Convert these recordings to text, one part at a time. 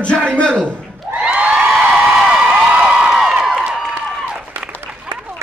for Johnny Metal.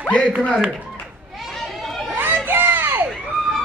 Gabe, come out here.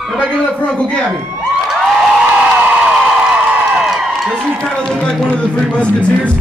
Everybody give it up for Uncle Gabby. Does he kind of look like one of the three musketeers?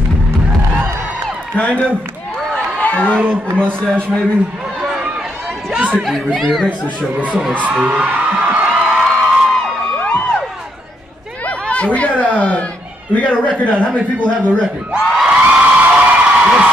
Kind of? A little? The mustache, maybe? Just agree with me. It makes the show go so much smoother. So we got a we got a record out. How many people have the record? Yes.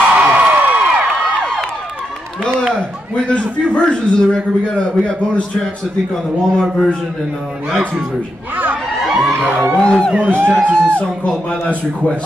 Well, uh, we, there's a few versions of the record. We got a, we got bonus tracks, I think, on the Walmart version and uh, on the iTunes version. And uh, one of those bonus tracks is a song called "My Last Request."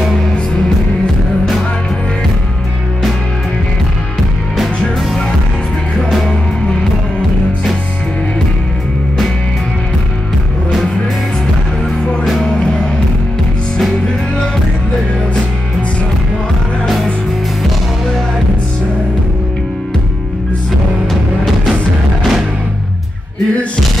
It's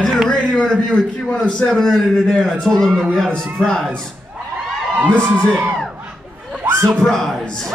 I did a radio interview with Q107 earlier today, and I told them that we had a surprise. And this is it. Surprise.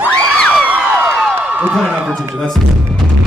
We're playing hot for teacher. That's it.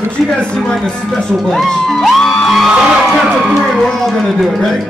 but you guys seem like a special bunch. So on count to three, we're all gonna do it. Ready?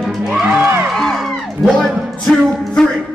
One, two, three.